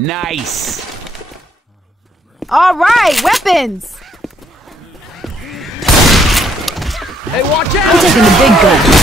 Nice. All right, weapons. Hey, watch out! I'm out! taking the big gun.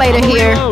Defibrillator here.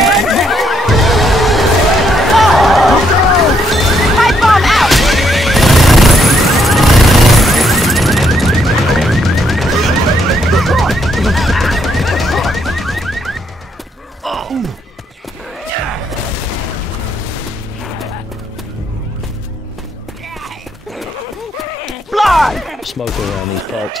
Smoke around these parts.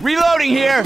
Reloading here.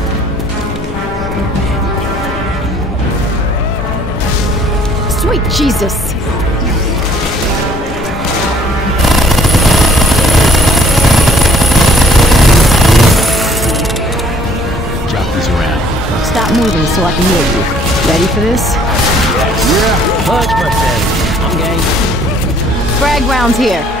Frag rounds here.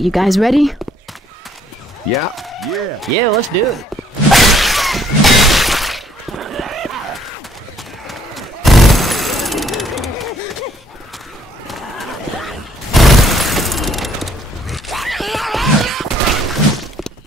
All right, you guys ready? Yeah. Yeah. Yeah, let's do it.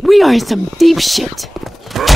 We are in some deep shit. Look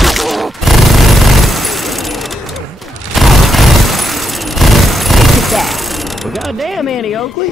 at that. Well, goddamn, Annie Oakley.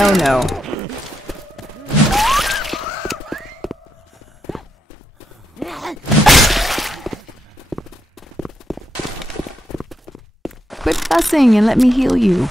Oh no. Fussing and let me heal you.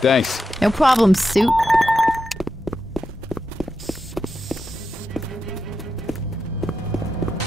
Thanks. No problem, suit.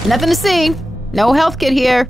Nothing to see. No health kit here.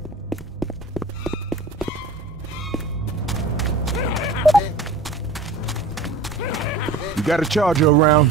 You got a charger around?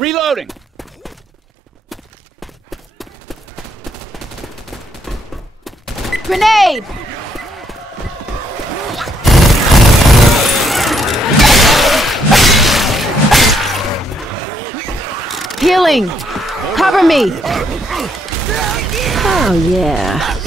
Reloading! Grenade! Healing! Cover me! Oh, yeah.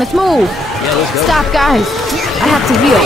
Let's move. Yeah, let's go. Stop, guys. I have to heal.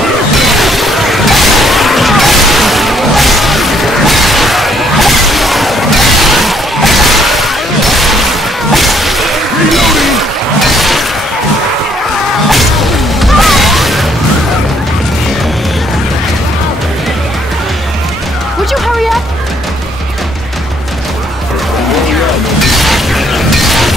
Would you hurry up?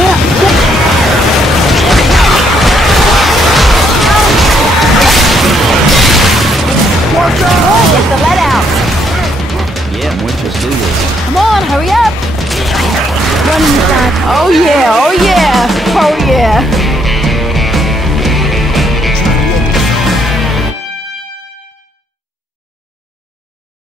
Get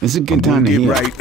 This is a good time to get heal. right.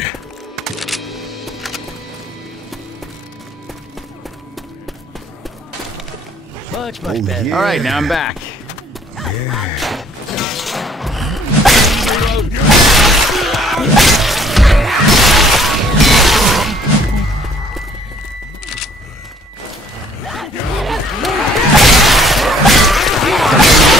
Much, much Oh, better. yeah. All right, now I'm back. Keep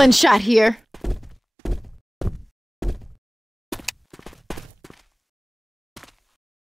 Adrenaline shot here.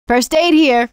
First aid here.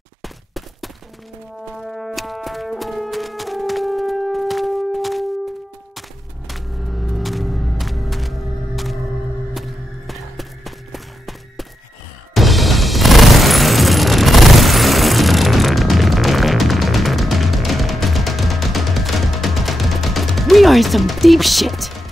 We are in some deep shit.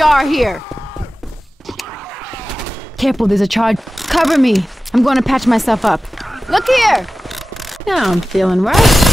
Jar here. Careful, there's a charge. Cover me. I'm going to patch myself up. Look here. Now I'm feeling right.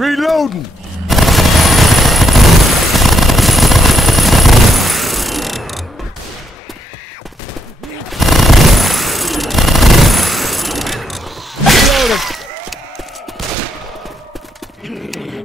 Reloading!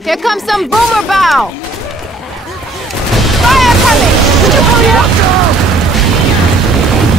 Here comes some bile. Fire coming. Would you hurry up?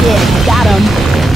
Yeah, got him.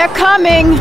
They're coming.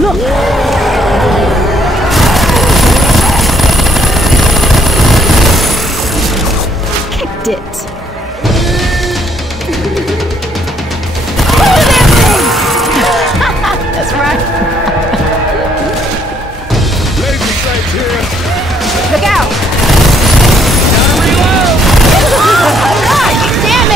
Look.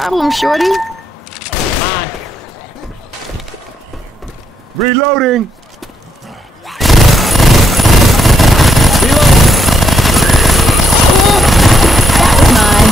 Problem, shorty. Reloading! Mine.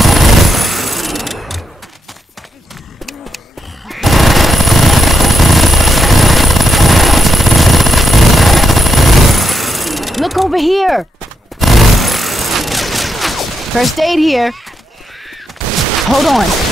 Look over here. First aid here. Hold on.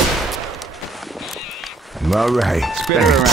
All right. Spin her around.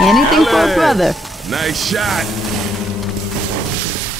Anything for a brother. Nice shot.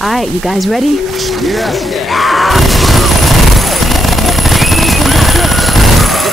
All right, you guys ready?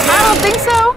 I don't think so.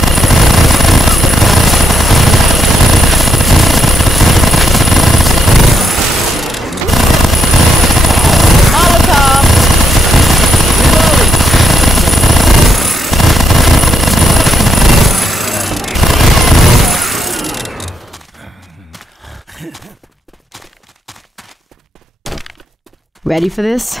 Ready for this?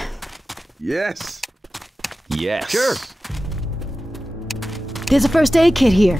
Yes. Yes. Sure. There's a first aid kit here.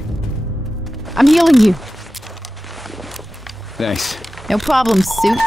I'm healing you. Thanks. No problem, suit.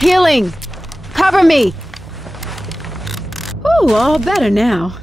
Healing! Cover me! Ooh, all better now.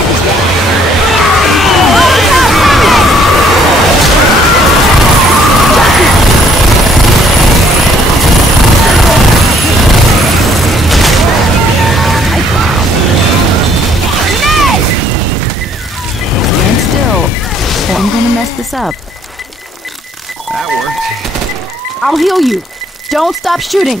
Don't stop shooting.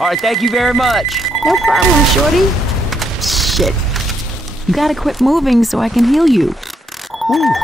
All right, thank you very much. No problem, shorty. Shit. You gotta quit moving so I can heal you. Ooh.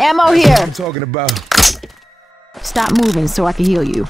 Ammo here. I'm talking about. Stop moving so I can heal you.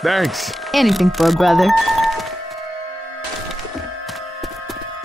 Thanks. Anything for a brother.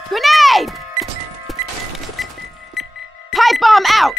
Grenade! Pipe bomb out!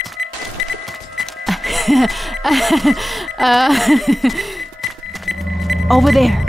uh, over there.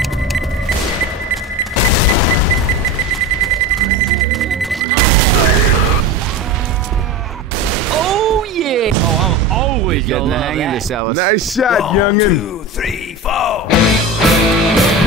Oh, yeah. Oh, I'm always Getting gonna the hang of this, Ellis. Nice shot, youngin'. Two, three, four.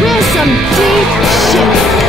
Here's some deep shit.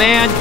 Man.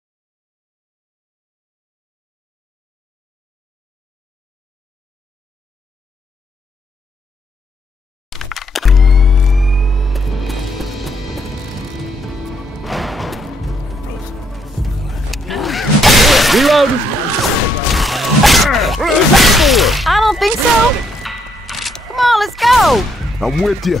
I'm with you.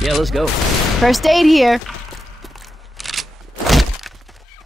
Yeah, let's go. First aid here.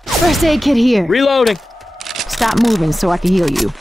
First aid kit here. Reloading. Stop moving so I can heal you.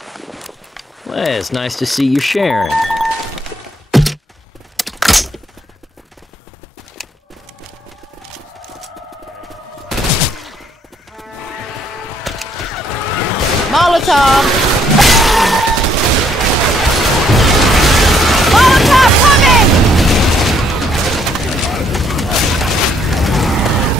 Well, it's nice to see you sharing.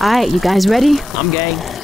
Alright, you guys ready? I'm gang. Taken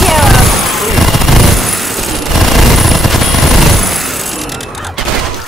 care of.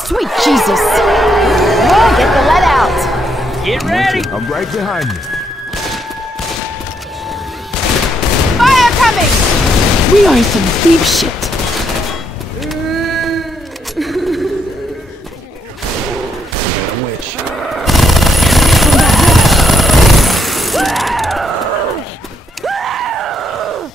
Sweet Jesus! Oh, get the lead out! Get ready. I'm right behind you. We are in some deep shit.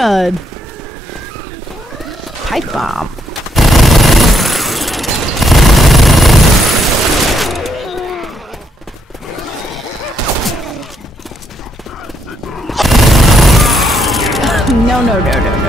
Done. Pipe bomb. No, no, no, no,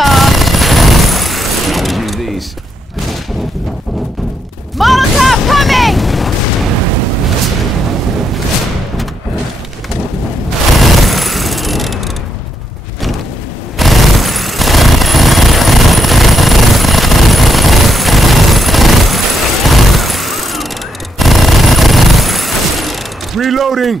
Reloading.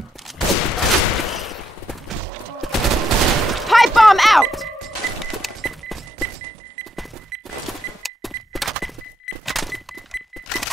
Pipe bomb out!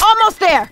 Almost there!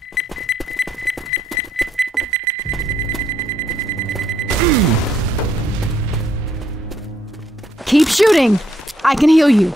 Keep shooting! I can heal you.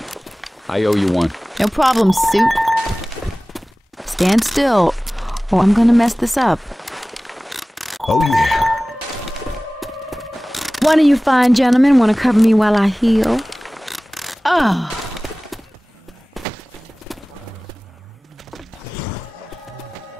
I owe you one. No problem, suit. Stand still, or I'm gonna mess this up. One of you fine gentlemen want to cover me while I heal? Oh.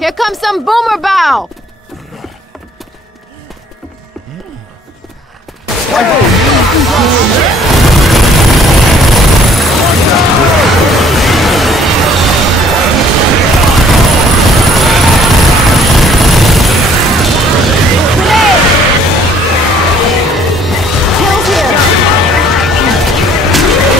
Here comes some boomer bile!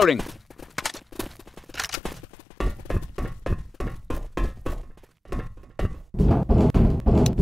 Reloading.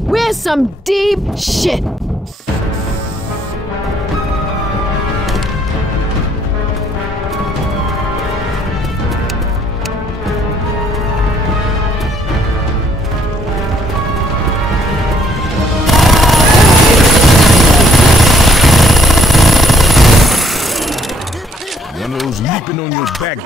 We're some deep shit.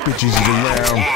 Bitches around.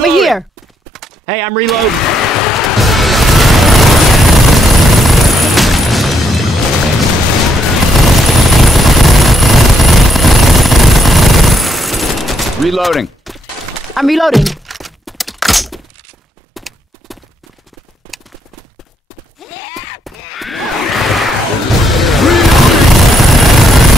Over Reloading. here. Hey, I'm reloading. Reloading. I'm reloading.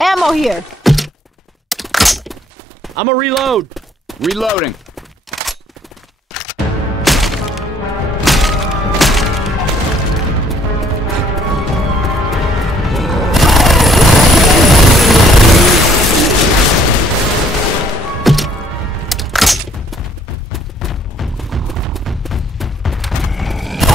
Ammo here. I'm a reload. Reloading.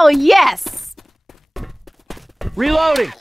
Hell yes. Reloading.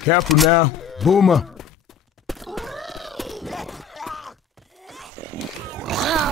Careful now. Boomer.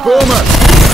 Boomer.